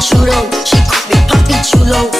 Chulo. She could be papi chulo.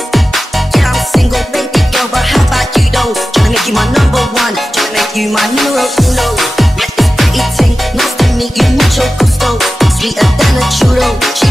Yeah, I'm single, baby girl, but how about you though? Tryna make you my number one, tryna make you my numero uno. Met this pretty ting, nice to meet you, mucho gusto. Sweeter than a chulo. She